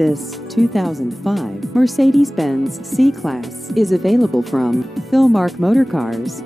This 2005 Mercedes-Benz C-Class is available from Philmark Motor Cars.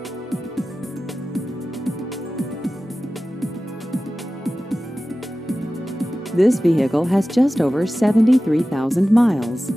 This vehicle has just over 73,000 miles.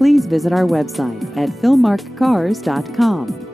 Please visit our website at philmarkcars.com.